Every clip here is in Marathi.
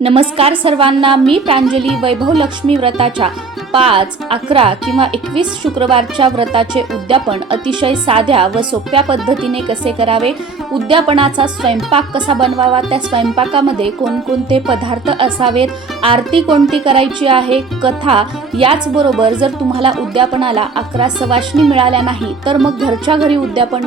नमस्कार सर्वांना मी प्रांजली वैभव लक्ष्मी व्रताच्या पाच अकरा किंवा एकवीस शुक्रवारच्या व्रताचे उद्यापन अतिशय साध्या व सोप्या पद्धतीने कसे करावे? उद्यापनाचा स्वयंपाक कसा बनवावा? त्या स्वयंपाकामध्ये कोणकोणते पदार्थ असावेत? आरती कोणती करायची आहे? कथा याचबरोबर जर तुम्हाला उद्यापनाला अकरा सवाशणी मिळाल्या नाही तर मग घरच्या घरी उद्यापन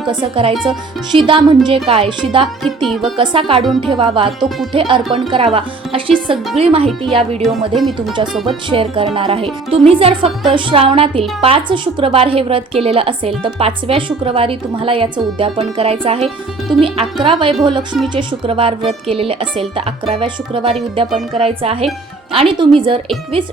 कसं करायचं? शिदा म्हणजे काय? शिदा किती व कसा काढून ठेवावा? तो कुठे अर्पण करावा? अशी सगळी माहिती या व्हिडिओमध्ये मी तुमच्यासोबत शेअर करणार आहे. तुम्ही जर फक्त श्रावणातील पाच शुक्रवार हे व्रत केलेलं असेल तर पाचव्या शुक्रवारी तुम्हाला याचं उद्यापन करायचं आहे. तुम्ही अकरा वैभव लक्ष्मीचे शुक्रवार व्रत केलेले असेल तर अकराव्या शुक्रवारी उद्यापन करायचं आहे. आणि तुम्ही जर एकवीस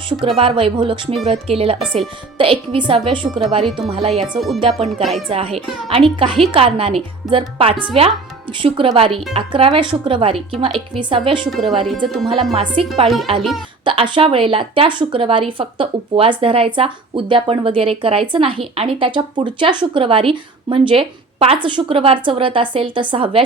शुक्रवार वैभव लक्ष्मी व्रत केलेलं असेल तर एकविसाव्या शुक्रवारी तुम्हाला याचं उद्यापन करायचं आहे. आणि काही कारणाने जर पाचव्या शुक्रवारी अकराव्या शुक्रवारी किंवा एकविसाव्या शुक्रवारी जर तुम्हाला मासिक पाळी आली तर अशा वेळेला त्या शुक्रवारी फक्त उपवास धरायचा उद्यापन वगैरे करायचं नाही आणि त्याच्या पुढच्या शुक्रवारी म्हणजे पाच शुक्रवारचं व्रत असेल तर सहाव्या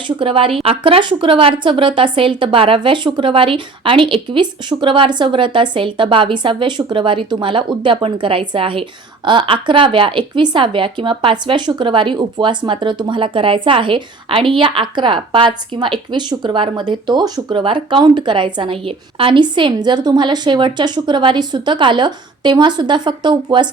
शुक्रवारी अकरा शुक्रवारचं व्रत असेल तर बाराव्या शुक्रवारी आणि एकवीस शुक्रवारचं व्रत असेल तर बावीसाव्या शुक्रवारी तुम्हाला उद्यापन करायचं आहे. अकराव्या एकविसाव्या किंवा पाचव्या शुक्रवारी उपवास मात्र तुम्हाला करायचा आहे आणि या अकरा पाच किंवा एकवीस शुक्रवारमध्ये तो शुक्रवार काउंट करायचा नाहीये. आणि सेम जर तुम्हाला शेवटच्या शुक्रवारी सुतक आलं तेव्हा सुद्धा फक्त उपवास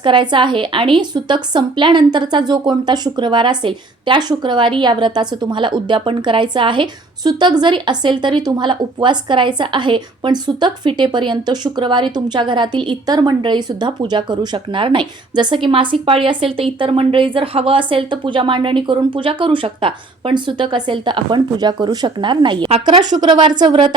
करायचा आहे आणि सुतक संपल्यानंतरचा जो कोणता शुक्रवार असेल त्या शुक्रवारी या व्रताचं तुम्हाला उद्यापन करायचं आहे. सुतक जरी असेल तरी तुम्हाला उपवास करायचा आहे पण सुतक फिटेपर्यंत शुक्रवारी तुमच्या घरातील इतर मंडळी सुद्धा पूजा करू शकणार नाही. जसं की मासिक पाळी असेल तर इतर मंडळी जर हवं असेल तर पूजा मांडणी करून पूजा करू शकता. पण सुतक असेल तर आपण पूजा करू शकणार नाही अकरा शुक्रवारचं व्रत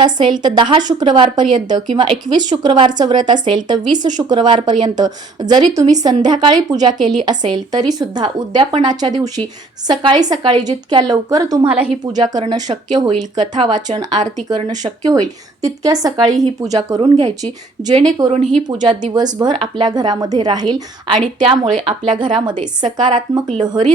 असेल तर दहा शुक्रवारपर्यंत किंवा एकवीस शुक्रवारचं व्रत असेल तर वीस शुक्रवारपर्यंत जरी तुम्ही संध्याकाळी पूजा केली असेल तरी सुद्धा उद्यापनाच्या दिवशी सकाळी सकाळी जितक्या लवकर तुम्हाला ही पूजा करणं शक्य होईल कथा वाचन आरती करणं शक्य होईल तितक्या सकाळी ही पूजा करून घ्यायची जेणेकरून ही पूजा दिवसभर आपल्या घरामध्ये राहील आणि त्यामुळे आपल्या घरामध्ये सकारात्मक लहरी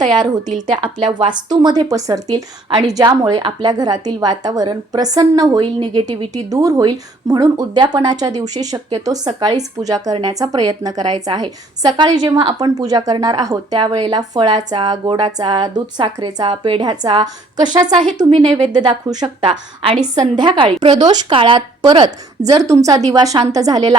तयार होतील त्या आपल्या वास्तूमध्ये पसरतील आणि ज्यामुळे आपल्या घरातील वातावरण प्रसन्न होईल निगेटिव्हिटी दूर होईल. म्हणून उद्यापनाच्या दिवशी शक्यतो सकाळीच पूजा करण्याचा प्रयत्न करायचा आहे. सकाळी जेव्हा आपण पूजा करणार आहोत त्यावेळेला फळाचा गोडाचा दूध साखरेचा पेढ्याचा कशाचाही तुम्ही नैवेद्य दाखवू शकता आणि संध्याकाळी प्रदोष काळात परत जर तुमचा दिवा शांत झालेला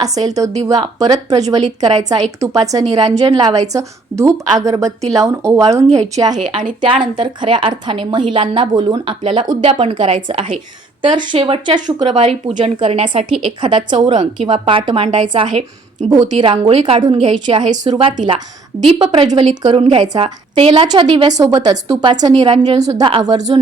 असेल तर दिवा परत प्रज्वलित करायचा एक तुपाचं निरांजन लावायचं धूप अगरबत्ती लावून ओवाळून घ्यायची आहे आणि त्यानंतर खऱ्या अर्थाने महिलांना बोलवून आपल्याला उद्यापन करायचं आहे. तर शेवटच्या शुक्रवारी पूजन करण्यासाठी एखादा चौरंग किंवा पाट मांडायचा आहे. भोवती रांगोळी काढून घ्यायची आहे सुरुवातीला. दीप प्रज्वलित करून घ्यायचा. तेलाच्या दिव्यासोबतच तुपाचं निरांजन सुद्धा आवर्जून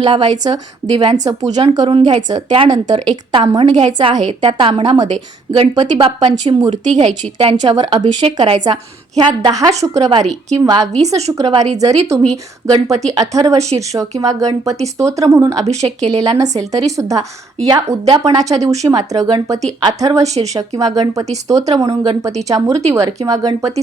लावायचं. दिव्यांचं पूजन करून घ्यायचं. त्यानंतर एक ताम्हण घ्यायचं आहे. त्या ताम्हणामध्ये गणपती बाप्पांची मूर्ती घ्यायची. त्यांच्यावर अभिषेक करायचा. ह्या दहा शुक्रवारी किंवा वीस शुक्रवारी जरी तुम्ही गणपती अथर्व शीर्ष किंवा गणपती स्तोत्र म्हणून अभिषेक केलेला नसेल तरी सुद्धा या उद्यापनाच्या दिवशी मात्र गणपती अथर्व शीर्ष किंवा गणपती स्तोत्र म्हणून गणपतीच्या मूर्तीवर किंवा गणपती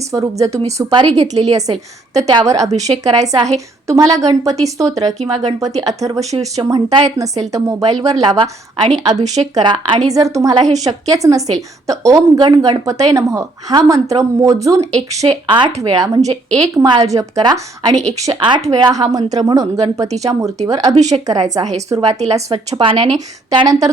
स्वरूप जर तुम्ही सुपारी घेतलेली असेल तर त्यावर अभिषेक करायचा आहे. तुम्हाला गणपती स्तोत्र किंवा गणपती अथर्व शीर्ष म्हणता येत नसेल तर मोबाईलवर लावा आणि अभिषेक करा. आणि जर तुम्हाला हे शक्यच नसेल तर ओम गण गणपतय नमः. हा मंत्र मोजून एकशे आठ वेळा म्हणजे एक माळ जप करा आणि एकशे आठ वेळा हा मंत्र म्हणून गणपतीच्या मूर्तीवर अभिषेक करायचा आहे. सुरुवातीला स्वच्छ पाण्याने त्यानंतर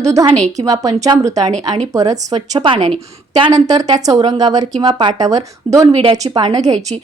दुधाने किंवा पंचामृताने आणि परत स्वच्छ पाण्याने. त्यानंतर त्या चौरंगावर किंवा पाटावर दोन विड्याची पानं घ्यायची.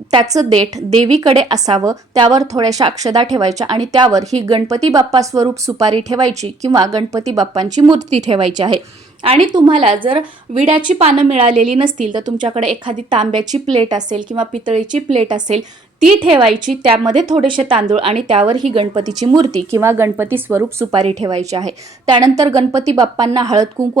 त्याचं देठ देवीकडे असावं त्यावर थोड्याशा अक्षदा ठेवायच्या आणि त्यावर ही गणपती बाप्पा स्वरूप सुपारी ठेवायची किंवा गणपती बाप्पांची मूर्ती ठेवायची आहे. आणि तुम्हाला जर विड्याची पानं मिळालेली नसतील तर तुमच्याकडे एखादी तांब्याची प्लेट असेल किंवा पितळीची प्लेट असेल ती ठेवायची त्यामध्ये थोडेसे तांदूळ आणि त्यावर ही गणपतीची मूर्ती किंवा गणपती स्वरूप सुपारी ठेवायची आहे. त्यानंतर गणपती बाप्पांना हळद कुंकू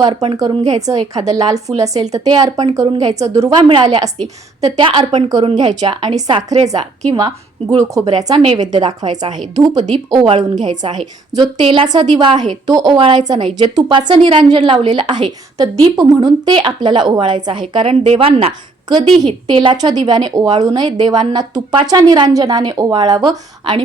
अर्पण करून घ्यायचं एखादं लाल फूल असेल तर ते अर्पण करून घ्यायचं दुर्वा मिळाल्या असतील तर त्या अर्पण करून घ्यायच्या आणि साखरेचा किंवा गुळ खोबऱ्याचा नैवेद्य दाखवायचा आहे. धूप दीप ओवाळून घ्यायचा आहे. जो तेलाचा दिवा आहे तो ओवाळायचा नाही. जे तुपाचं निरांजन लावलेलं आहे तर दीप म्हणून ते आपल्याला ओवाळायचं आहे. कारण देवांना कधीही तेलाच्या दिव्याने ओवाळू नये. देवांना तुपाच्या निरांजनाने ओवाळावं आणि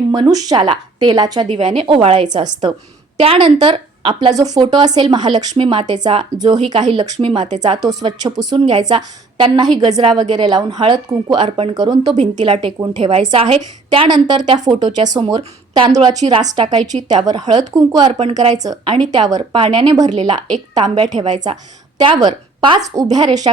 मनुष्याला तेलाच्या दिव्याने ओवाळायचं असतं. त्यानंतर आपला जो फोटो असेल महालक्ष्मी मातेचा जोही काही लक्ष्मी मातेचा तो स्वच्छ पुसून घ्यायचा. त्यांनाही गजरा वगैरे लावून हळद कुंकू अर्पण करून तो भिंतीला टेकून ठेवायचा आहे. त्यानंतर त्या फोटोच्या समोर तांदूळाची रास टाकायची त्यावर हळद कुंकू अर्पण करायचं आणि त्यावर पाण्याने भरलेला एक तांब्या ठेवायचा. त्यावर पाच उभ्या रेषा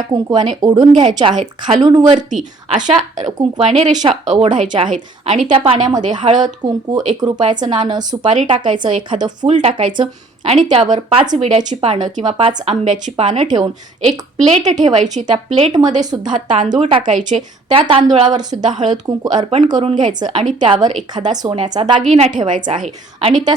कुंकवाने ओढून घ्यायच्या आहेत. खालून वरती अशा कुंकवाने रेषा ओढायच्या आहेत आणि त्या पाण्यामध्ये हळद कुंकू एक रुपयाचं नाणं सुपारी टाकायचं एखादं फूल टाकायचं आणि त्यावर पाच विड्याची पानं किंवा पाच आंब्याची पानं ठेवून एक प्लेट ठेवायची. त्या प्लेटमध्ये सुद्धा तांदूळ टाकायचे. त्या तांदूळावर सुद्धा हळद कुंकू अर्पण करून घ्यायचं आणि त्यावर एखादा सोन्याचा दागिना ठेवायचा आहे. आणि त्या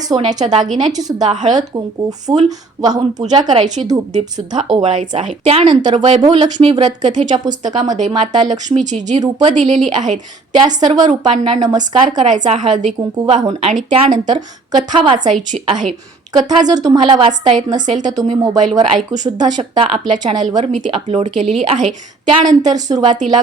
सोन्याच्या दागिन्याची सुद्धा हळद कुंकू फूल वाहून पूजा करायची. धूपदीप सुद्धा ओवाळायचा आहे. त्यानंतर वैभव लक्ष्मी व्रत कथेच्या पुस्तकामध्ये माता लक्ष्मीची जी रूपं दिलेली आहेत त्या सर्व रूपांना नमस्कार करायचा. हळदी कुंकू वाहून आणि त्यानंतर कथा वाचायची आहे. कथा जर तुम्हाला वाचता येत नसेल तर तुम्ही मोबाईलवर ऐकू सुद्धा शकता. आपल्या चॅनलवर मी ती अपलोड केलेली आहे. त्यानंतर सुरुवातीला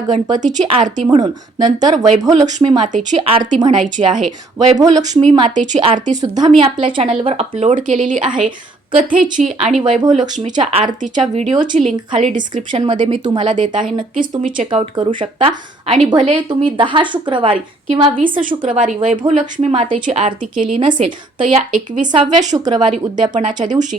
गणपतीची आरती म्हणून नंतर वैभव लक्ष्मी मातेची आरती म्हणायची आहे. वैभव लक्ष्मी मातेची आरती सुद्धा मी आपल्या चॅनलवर अपलोड केलेली आहे. कथेची आणि वैभव लक्ष्मीच्या आरतीच्या व्हिडिओची लिंक खाली डिस्क्रिप्शनमध्ये मी तुम्हाला देत आहे. नक्कीच तुम्ही चेकआउट करू शकता. आणि भले तुम्ही दहा शुक्रवारी किंवा वीस शुक्रवारी वैभव लक्ष्मी मातेची आरती केली नसेल तर या एकविसाव्या शुक्रवारी उद्यापनाच्या दिवशी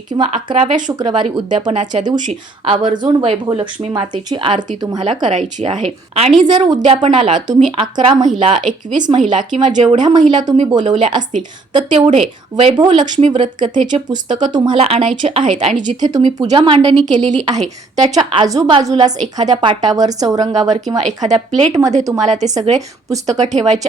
किंवा अकराव्या शुक्रवारी उद्यापनाच्या दिवशी आवर्जून वैभव लक्ष्मी मातेची आरती तुम्हाला करायची आहे. आणि जर उद्यापनाला तुम्ही अकरा महिला एकवीस महिला किंवा जेवढ्या महिला तुम्ही बोलवल्या असतील तर तेवढे वैभव लक्ष्मी व्रतकथेचे पुस्तकं तुम्हाला आणायचे आहेत आणि जिथे तुम्ही पूजा मांडणी केलेली आहे त्याच्या आजूबाजूलाच एखाद्या पाटावर चौरंगावर किंवा एखाद्या प्लेटमध्ये तुम्हाला ते सगळे पुस्तकं ठेवायचे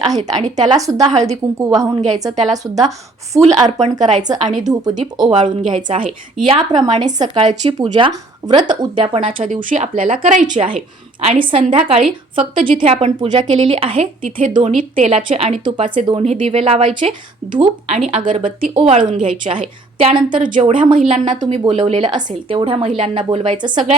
आहेत आणि त्यालासुद्धा हळदी कुंकू वाहून घ्यायचं त्यालासुद्धा फूल अर्पण करायचं आणि धूपदीप ओवाळून घ्यायचं आहे. याप्रमाणे सकाळची पूजा व्रत उद्यापनाच्या दिवशी आपल्याला करायची आहे. आणि संध्याकाळी फक्त जिथे आपण पूजा केलेली आहे तिथे दोन्ही तेलाचे आणि तुपाचे दोन्ही दिवे लावायचे धूप आणि अगरबत्ती ओवाळून घ्यायची आहे. त्यानंतर जेवढ्या महिलांना तुम्ही बोलवलेलं असेल तेवढ्या महिलांना बोलवायचं. सगळ्या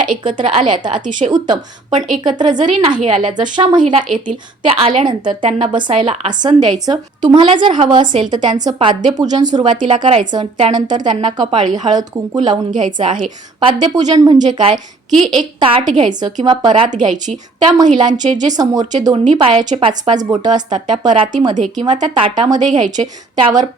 एकत्र आल्या तर अतिशय उत्तम. पण एकत्र जरी नाही आल्या जशा महिला येतील त्या आल्यानंतर त्यांना बसायला आसन द्यायचं. तुम्हाला जर हवं असेल तर त्यांचं पाद्यपूजन सुरुवातीला करायचं. त्यानंतर त्यांना कपाळी हळद कुंकू लावून घ्यायचं आहे. पाद्यपूजन म्हणजे म्हणजे काय? की एक ताट घ्यायचं किंवा परात घ्यायची. त्या महिलांचे जे समोरचे दोन्ही पायाचे पाच पाच बोटं असतात त्या परातीमध्ये किंवा त्या ताटामध्ये घ्यायचे. त्यावर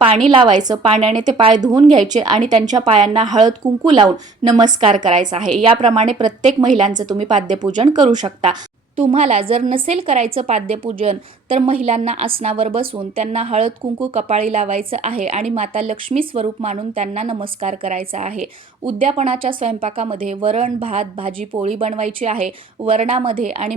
पाणी लावायचं पाण्याने ते पाय धुवून घ्यायचे आणि त्यांच्या पायांना हळद कुंकू लावून नमस्कार करायचा आहे. याप्रमाणे प्रत्येक महिलांचं तुम्ही पाद्यपूजन करू शकता. तुम्हाला जर नसेल करायचं पाद्यपूजन तर महिलांना आसनावर बसून त्यांना हळद कुंकू कपाळी लावायचं आहे आणि माता लक्ष्मी स्वरूप मानून त्यांना नमस्कार करायचा आहे. उद्यापनाच्या स्वयंपाकामध्ये वरण भात भाजी पोळी बनवायची आहे. वरणामध्ये आणि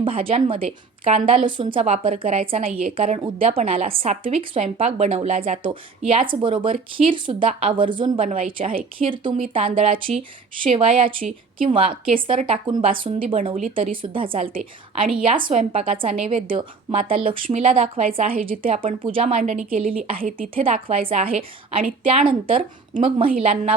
भाज्यांमध्ये कांदा लसूणचा वापर करायचा नाहीये कारण उद्यापनाला सात्विक स्वयंपाक बनवला जातो. याचबरोबर खीरसुद्धा आवर्जून बनवायची आहे. खीर तुम्ही तांदळाची शेवायाची किंवा केसर टाकून बासुंदी बनवली तरीसुद्धा चालते. आणि या स्वयंपाकाचा नैवेद्य माता लक्ष्मीला दाखवायचा आहे जिथे आपण पूजा मांडणी केलेली आहे तिथे दाखवायचा आहे. आणि त्यानंतर मग महिलांना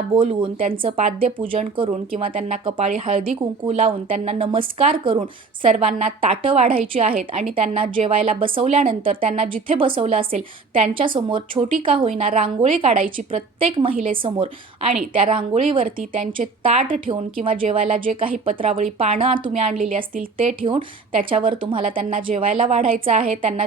बोलवून त्यांचं पाद्यपूजन करून किंवा त्यांना कपाळी हळदी कुंकू लावून त्यांना नमस्कार करून सर्वांना ताटं वाढायची आहेत आणि त्यांना जेवायला बसवल्यानंतर त्यांना जिथे बसवलं असेल त्यांच्यासमोर छोटी का होईना रांगोळी काढायची प्रत्येक महिलेसमोर. आणि त्या रांगोळीवरती त्यांचे ताट ठेवून किंवा जेवायला जे काही पत्रावळी पानं तुम्ही आणलेली असतील ते ठेवून त्याच्यावर तुम्हाला त्यांना जेवायला वाढायचं आहे. त्यांना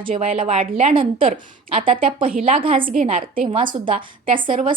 जेवायला वाढल्यानंतर आता त्या पहिला घास घेणार तेव्हासुद्धा त्या सर्व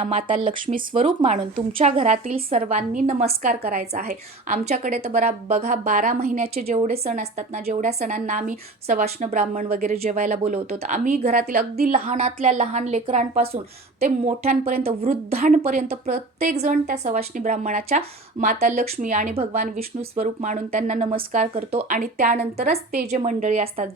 सवाष्णींना माता लक्ष्मी स्वरूप मानून तुमच्या घरातील सर्वांनी नमस्कार करायचा आहे. आमच्याकडे तर बरा बघा बारा महिन्याचे जेवढे सण असतात ना जेवढ्या सणांना आम्ही सवाष्ण ब्राह्मण वगैरे जेवायला बोलवतो. तर आम्ही घरातील अगदी लहानातल्या लहान लेकरांपासून ते मोठ्यांपर्यंत वृद्धांपर्यंत प्रत्येकजण त्या सवाष्णी ब्राह्मणाच्या माता लक्ष्मी आणि भगवान विष्णू स्वरूप मानून त्यांना नमस्कार करतो. आणि त्यानंतरच ते जे मंडळी असतात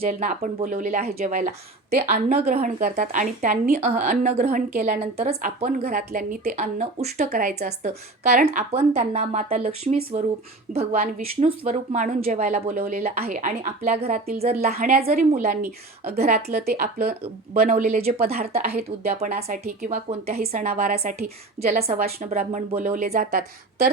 ज्यांना आपण बोलवलेलं आहे जेवायला ते अन्न ग्रहण करतात आणि त्यांनी अन्न ग्रहण केल्यानंतरच आपण घरातल्यांनी ते अन्न उष्ट करायचं असतं. कारण आपण त्यांना माता लक्ष्मी स्वरूप भगवान विष्णू स्वरूप मानून जेवायला बोलवलेलं आहे. आणि आपल्या घरातील जर लहाण्या जरी मुलांनी घरातलं ते आपलं बनवलेले जे पदार्थ आहेत उद्यापनासाठी किंवा कोणत्याही सणावारासाठी ज्याला सवाष्ण ब्राह्मण बोलवले जातात तर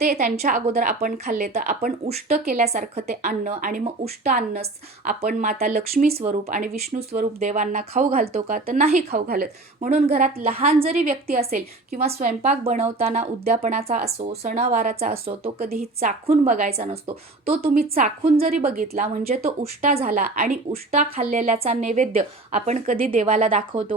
ते त्यांच्या अगोदर आपण खाल्ले तर आपण उष्ट केल्यासारखं ते अन्न आणि मग उष्ट अन्न आपण माता लक्ष्मी स्वरूप आणि विष्णू स्वरूप देवांना लोकांना खाऊ घालतो का? तर नाही खाऊ घालत. म्हणून घरात लहान जरी व्यक्ती असेल किंवा स्वयंपाक बनवताना उद्यापनाचा असो सणावाराचा असो तो कधीही चाखून बघायचा नसतो. तो तुम्ही चाखून जरी बघितला म्हणजे तो उष्टा झाला आणि उष्टा खाल्लेल्याचा नैवेद्य आपण कधी देवाला दाखवतो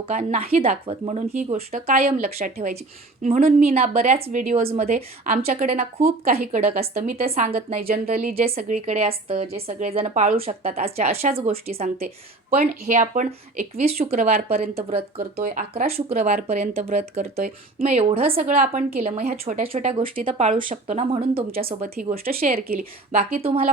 का? नाही दाखवत. म्हणून ही गोष्ट कायम लक्षात ठेवायची. म्हणून मी ना बऱ्याच व्हिडिओजमध्ये आमच्याकडे ना खूप काही कडक असतं. मी ते सांगत नाही. जनरली जे सगळीकडे असतं जे सगळेजण पाळू शकतात आजच्या अशाच गोष्टी सांगते. पण हे आपण एकवीस शुक्रवारपर्यंत व्रत करतोय अकरा शुक्रवारपर्यंत व्रत करतोय मग एवढं सगळं आपण केलं मग ह्या छोट्या छोट्या गोष्टी तर पाळू शकतो ना म्हणून तुमच्यासोबत ही गोष्ट शेअर केली. बाकी तुम्हाला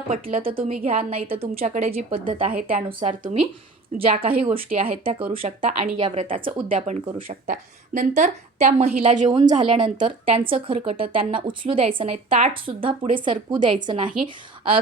पटलं तर तुम्ही घ्या नाही तर तुमच्याकडे जी पद्धत आहे त्यानुसार तुम्ही ज्या काही गोष्टी आहेत त्या करू शकता आणि या व्रताचं उद्यापन करू शकता. नंतर त्या महिला जेवून झाल्यानंतर त्यांचं खरकटं त्यांना उचलू द्यायचं नाही. ताटसुद्धा पुढे सरकू द्यायचं नाही.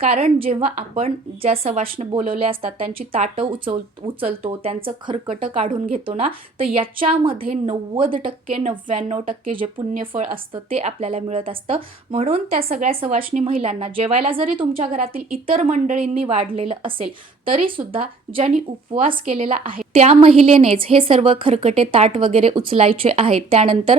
कारण जेव्हा आपण ज्या सवाष्ण बोलवले असतात त्यांची ताटं उचल उचलतो त्यांचं खरकटं काढून घेतो ना तर याच्यामध्ये नव्वद टक्के नव्याण्णव टक्के जे पुण्यफळ असतं ते आपल्याला मिळत असतं. म्हणून त्या सगळ्या सवाष्णी महिलांना जेवायला जरी तुमच्या घरातील इतर मंडळींनी वाढलेलं असेल तरीसुद्धा ज्यांनी उपवास केलेला आहे त्या महिलेनेच हे सर्व खरकटे ताट वगैरे उचलायचे आहेत. त्यानंतर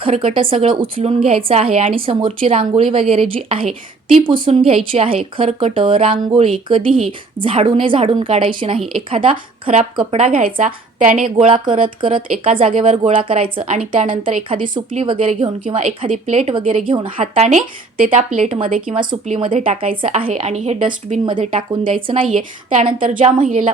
खरकटं सगळं उचलून घ्यायचं आहे आणि समोरची रांगोळी वगैरे जी आहे ती पुसून घ्यायची आहे. खरकटं रांगोळी कधीही झाडूने झाडून काढायची नाही. एखादा खराब कपडा घ्यायचा त्याने गोळा करत करत एका जागेवर गोळा करायचं आणि त्यानंतर एखादी सुपली वगैरे घेऊन किंवा एखादी प्लेट वगैरे घेऊन हाताने ते त्या प्लेटमध्ये किंवा सुपलीमध्ये टाकायचं आहे आणि हे डस्टबिनमध्ये टाकून द्यायचं नाही आहे त्यानंतर ज्या महिलेला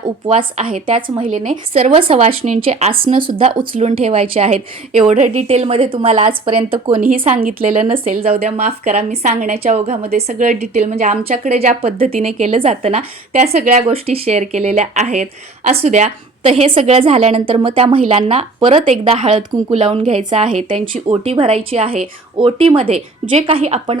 उपवास आहे त्याच महिलेने सर्व सवाष्णींचे आसनं सुद्धा उचलून ठेवायचे आहेत. एवढं डिटेलमध्ये तुम्हाला आजपर्यंत कोणीही सांगितलेलं नसेल. जाऊ द्या माफ करा मी सांगण्याच्या ओघामध्ये सगळं डिटेल म्हणजे आमच्याकडे ज्या पद्धतीने केलं जातं ना त्या सगळ्या गोष्टी शेअर केलेल्या आहेत. असू द्या तर हे सगळं झाल्यानंतर मग त्या महिलांना परत एकदा हळद कुंकू लावून घ्यायचं आहे. त्यांची ओटी भरायची आहे. ओटीमध्ये जे काही आपण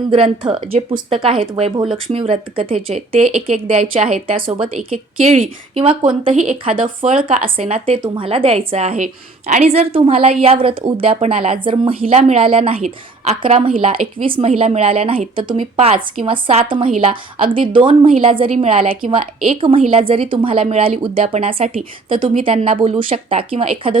ग्रंथ जे पुस्तक आहेत वैभव लक्ष्मी व्रतकथेचे ते एक एक द्यायचे आहेत. त्यासोबत एक एक केळी किंवा कोणतंही एखादं फळ का असे ना ते तुम्हाला द्यायचं आहे. आणि जर तुम्हाला या व्रत उद्यापनाला जर महिला मिळाल्या नाहीत अकरा महिला एकवीस महिला मिळाल्या नाहीत तर तुम्ही पाच किंवा सात महिला अगदी दोन महिला जरी मिळाल्या किंवा एक महिला जरी तुम्हाला मिळाली उद्यापनासाठी तर तुम्ही तुम्ही त्यांना बोलवू शकता किंवा एखादं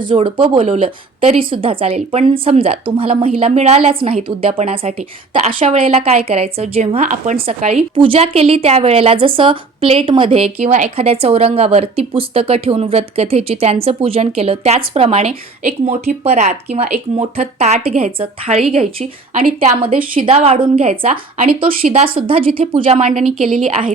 जोडपं बोलवलं तरीसुद्धा चालेल. पण समजा तुम्हाला महिला मिळाल्याच नाहीत उद्यापनासाठी तर अशा वेळेला काय करायचं? जेव्हा आपण सकाळी पूजा केली त्यावेळेला जसं प्लेटमध्ये किंवा एखाद्या चौरंगावर ती पुस्तकं ठेवून व्रतकथेची त्यांचं पूजन केलं त्याचप्रमाणे एक मोठी परात किंवा एक मोठं ताट घ्यायचं थाळी घ्यायची आणि त्यामध्ये शिदा वाढून घ्यायचा आणि तो शिदासुद्धा जिथे पूजा मांडणी केलेली आहे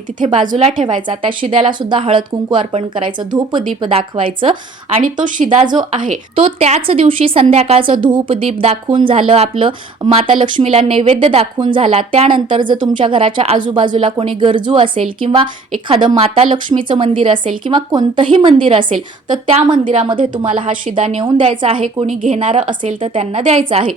तिथे बाजूला ठेवायचा. त्या शिद्याला सुद्धा हळद कुंकू अर्पण करायचं धूप दीप दाखवायचं आणि तो शिदा जो आहे तो त्याच दिवशी संध्याकाळचं धूप दीप दाखवून झालं आपलं माता लक्ष्मीला नैवेद्य दाखवून झाला. त्यानंतर जर तुमच्या घराच्या आजूबाजूला कोणी गरजू असेल किंवा एखादं माता लक्ष्मीचं मंदिर असेल किंवा कोणतंही मंदिर असेल तर त्या मंदिरामध्ये तुम्हाला हा शिदा नेऊन द्यायचा आहे. कोणी घेणारं असेल तर त्यांना द्यायचा आहे.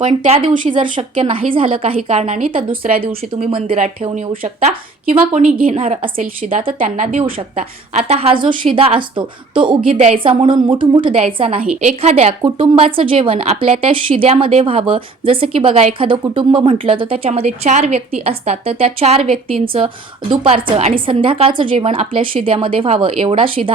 पण त्या दिवशी जर शक्य नाही झालं काही कारणाने तर दुसऱ्या दिवशी तुम्ही मंदिरात ठेवून येऊ शकता किंवा कोणी घेणार असेल शिदा तर त्यांना देऊ शकता. आता हा जो शिदा असतो तो उगी द्यायचा म्हणून मुठमुठ द्यायचा नाही. एखाद्या कुटुंबाचं जेवण आपल्या त्या शिद्यामध्ये व्हावं. जसं की बघा एखादं कुटुंब म्हटलं तर त्याच्यामध्ये चार व्यक्ती असतात. तर त्या चार व्यक्तींचं दुपारचं आणि प्रकारचं जेवण आपल्या शिद्यामध्ये व्हावं एवढा शिधा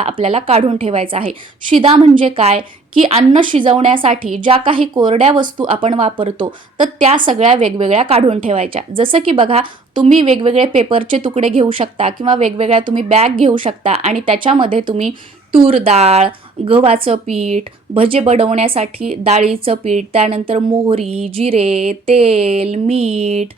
आपल्याला काढून ठेवायचा आहे. शिदा म्हणजे काय? की अन्न शिजवण्यासाठी ज्या काही कोरड्या वस्तू आपण वापरतो तर त्या सगळ्या वेगवेगळ्या काढून ठेवायच्या. जसं की बघा तुम्ही वेगवेगळे पेपरचे तुकडे घेऊ शकता किंवा वेगवेगळ्या तुम्ही बॅग घेऊ शकता आणि त्याच्यामध्ये तुम्ही तूर डाळ गव्हाचं पीठ भजे बनवण्यासाठी डाळीचं पीठ त्यानंतर मोहरी जिरे तेल मीठ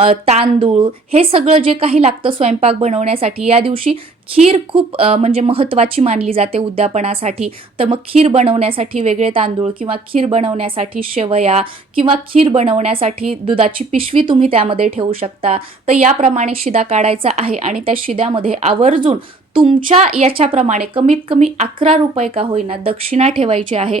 तांदूळ हे सगळं जे काही लागतं स्वयंपाक बनवण्यासाठी या दिवशी खीर खूप म्हणजे महत्त्वाची मानली जाते उद्यापनासाठी. तर मग खीर बनवण्यासाठी वेगळे तांदूळ किंवा खीर बनवण्यासाठी शेवया किंवा खीर बनवण्यासाठी दुधाची पिशवी तुम्ही त्यामध्ये ठेवू शकता. तर याप्रमाणे शिदा काढायचा आहे आणि त्या शिद्यामध्ये आवर्जून तुमच्या याच्याप्रमाणे कमीत कमी अकरा रुपये का होईना दक्षिणा ठेवायची आहे.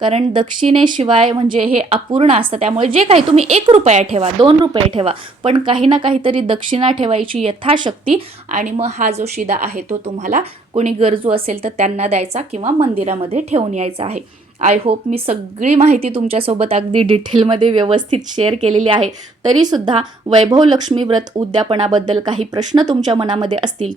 कारण दक्षिणेशिवाय म्हणजे हे अपूर्ण असतं. त्यामुळे जे काही तुम्ही एक रुपया ठेवा दोन रुपये ठेवा पण काही ना काहीतरी दक्षिणा ठेवायची यथाशक्ती आणि मग हा जो शिदा आहे तो तुम्हाला कोणी गरजू असेल तर त्यांना द्यायचा किंवा मंदिरामध्ये ठेवून यायचा आहे. आय होप मी सगळी माहिती तुमच्यासोबत अगदी डिटेलमध्ये व्यवस्थित शेअर केलेली आहे. तरीसुद्धा वैभव लक्ष्मी व्रत उद्यापनाबद्दल काही प्रश्न तुमच्या मनामध्ये असतील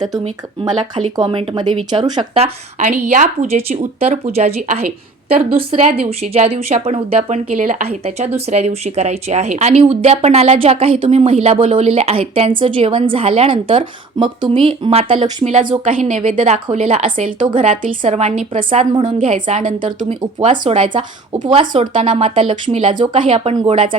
तर तुम्ही मला खाली कॉमेंटमध्ये विचारू शकता. आणि या पूजेची उत्तर पूजा जी आहे. तर दुसऱ्या दिवशी ज्या दिवशी आपण उद्यापन केलेलं आहे त्याच्या दुसऱ्या दिवशी करायची आहे. आणि उद्यापनाला ज्या काही तुम्ही महिला बोलवलेल्या आहेत त्यांचं जेवण झाल्यानंतर मग तुम्ही माता लक्ष्मीला जो काही नैवेद्य दाखवलेला असेल तो घरातील सर्वांनी प्रसाद म्हणून घ्यायचा नंतर तुम्ही उपवास सोडायचा. उपवास सोडताना माता लक्ष्मीला जो काही आपण गोडाचा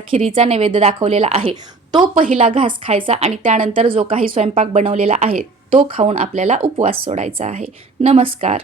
खिरीचा नैवेद्य दाखवलेला आहे तो पहिला घास खायचा आणि त्यानंतर जो काही स्वयंपाक बनवलेला आहे तो खाऊन आपल्याला उपवास सोडायचा आहे. नमस्कार.